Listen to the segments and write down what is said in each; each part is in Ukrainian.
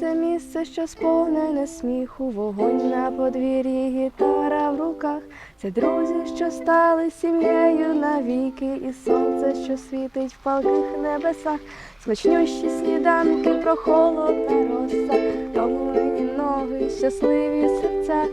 це місце, що сповнене сміху, вогонь на подвір'ї, гітара в руках. Це друзі, що стали сім'єю навіки, і сонце, що світить в палких небесах, смачнющі сніданки, прохолодна роса, втомлені ноги, щасливі серця.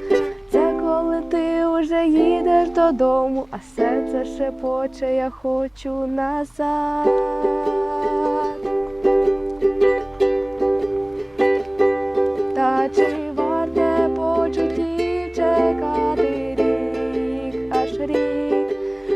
Це коли ти уже їдеш додому, а серце шепоче, я хочу назад.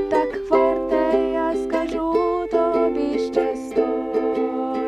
Так варте, я скажу тобі ще сто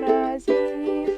разів.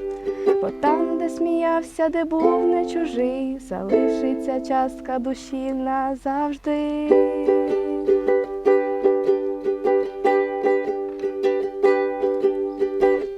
Бо там, де сміявся, де був не чужий, залишиться частка душі назавжди.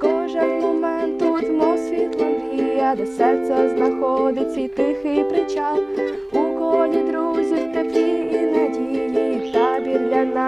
Кожен момент тут мов світла мрія, де серце знаходить свій тихий причал. У колі друзів теплі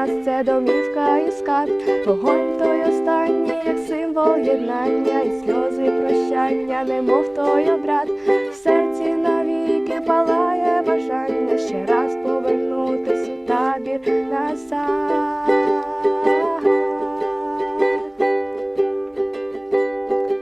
нас це домівка і скат. Вогонь той останній, як символ єднання, і сльози прощання, немов той обряд. В серці навіки палає бажання ще раз повернутись у табір назад.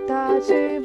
Та чи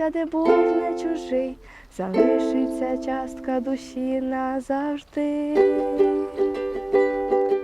сміявся, де був не чужий, залишиться частка душі назавжди.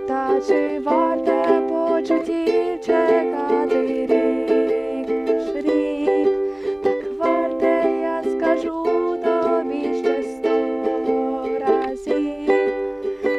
Та чи варте почуттів чекати рік, рік, так варте, я скажу тобі ще сто разів,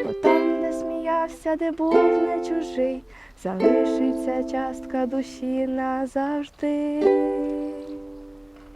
бо там, де сміявся, де був не чужий, залишиться частка душі назавжди.